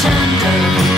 tender